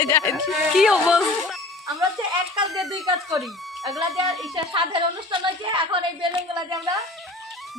কি অবস্থা। আমরা হচ্ছে এক কাজ দিয়ে দুই কাজ করি। এগুলা যে ইসে সাধের অনুষ্ঠান হয়েছে এখন এই বেলুনগুলা যে আমরা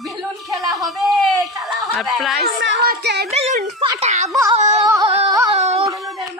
বেলুন খেলা হবে খেলা আর প্রাইস হচ্ছে বেলুন ফাটাবো।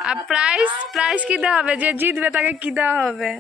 আর প্রাইস প্রাইস কি দেওয়া হবে? যে জিতবে তাকে কি দেওয়া হবে?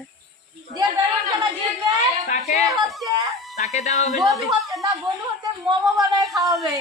যে বেলুন খেলা জিতবে তাকে- হচ্ছে তাকে দেওয়া হবে বনু হচ্ছে না বনু হচ্ছে মোমো বানায় খাওয়াবে।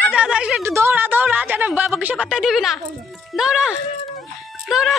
দাদা দাদা একটু দৌড়া দৌড়া যেন বাবা কিছু করতে দিবি না দৌড়া দৌড়া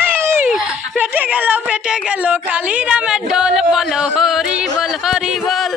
এই, পেটে গেল পেটে গেল কালী রামের ডোল বলো হরি বল হরি বল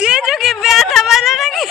যে যে ব্যথা নাকি?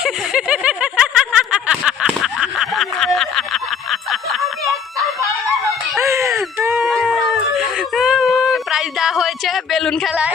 প্রাইজ দেওয়া হয়েছে বেলুন খেলায়।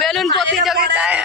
বেলুন প্রতিযোগিতায়।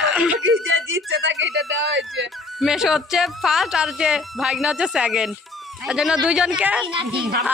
মেশো হচ্ছে ফার্স্ট আর হচ্ছে ভাগনা হচ্ছে সেকেন্ড তার জন্য দুইজনকে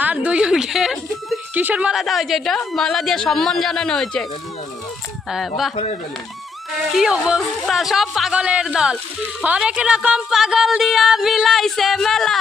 আর দুইজনকে কিশোর মালা দেওয়া হয়েছে এটা। মালা দিয়ে সম্মান জানানো হয়েছে। হ্যাঁ বাহ। কি অবস্থা সব পাগলের দল। অনেক রকম পাগল দিয়া মিলাইছে মেলা।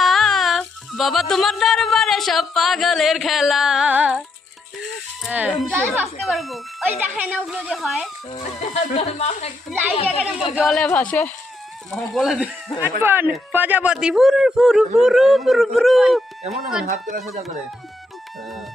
বাবা তোমার দরবারে সব পাগলের খেলা। হ্যাঁ। জলে ভাসে। প্রজাপতি ফুরু ফুরু ফুরু ফুরু ফুরু এমন এমন হাত করে সোজা করে। হ্যাঁ।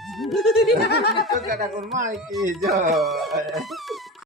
কাটা করমা কি জয়।